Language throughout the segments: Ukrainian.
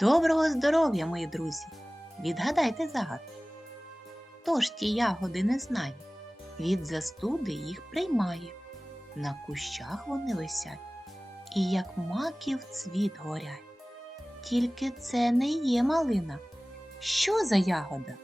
Доброго здоров'я, мої друзі! Відгадайте загадку. Тож ті ягоди не знає, від застуди їх приймає. На кущах вони висять, і як маків цвіт горять. Тільки це не є малина. Що за ягода?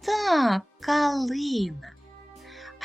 Так, калина.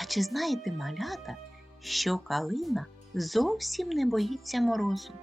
А чи знаєте, малята, що калина зовсім не боїться морозу?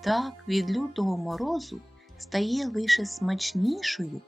Так від лютого морозу стає лише смачнішою,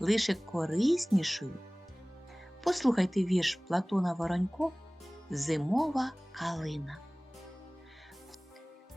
лише кориснішою. Послухайте вірш Платона Воронько Зимова калина.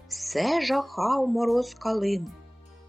Все жахав мороз калину.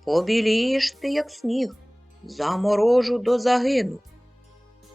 Побілієш ти, як сніг, заморожу до загину.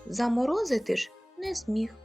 Заморозити ж не зміг.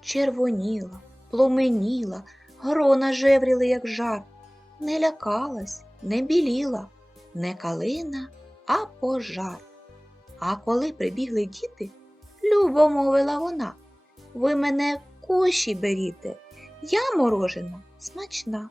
Червоніла, пломеніла, грона жевріли, як жар. Не лякалась, не біліла, не калина, а пожар. А коли прибігли діти, любо мовила вона, ви мене в коші беріте, я морожена смачна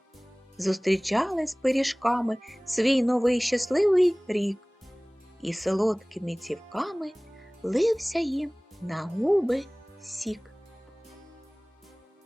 зустрічали з пиріжками свій новий щасливий рік, і солодкими цівками лився їм на губи сік.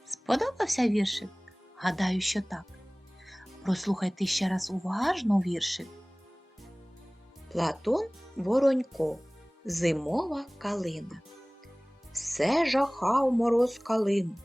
Сподобався віршик? Гадаю, що так. Прослухайте ще раз уважно віршик. Платон Воронько Зимова калина. Все жахав мороз калину.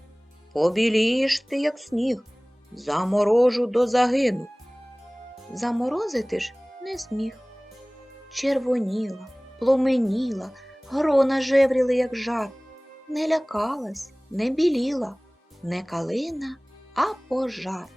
Побілієш ти, як сніг, заморожу до загину. Заморозити ж не зміг. Червоніла, пломеніла, грона жевріли, як жар. Не лякалась, не біліла, не калина, а пожар.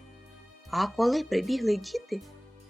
А коли прибігли діти,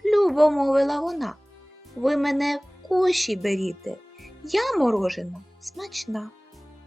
любо мовила вона, ви мене в коші беріте, я морожена смачна.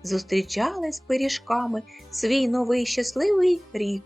Зустрічали з пиріжками свій новий щасливий рік,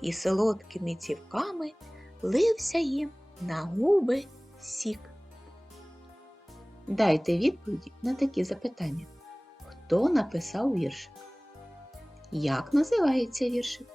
і солодкими цівками лився їм на губи сік. Дайте відповіді на такі запитання. Хто написав віршик? Як називається віршик?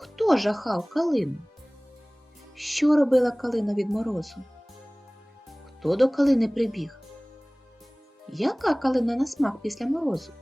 Хто жахав калину? Що робила калина від морозу? Хто до калини прибіг? Яка калина на смак після морозу?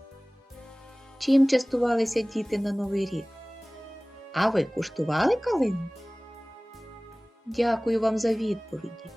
Чим частувалися діти на Новий рік? А ви куштували калину? Дякую вам за відповіді.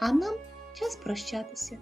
А нам час прощатися.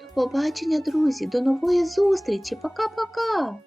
До побачення, друзі, до нової зустрічі. Пока-пока!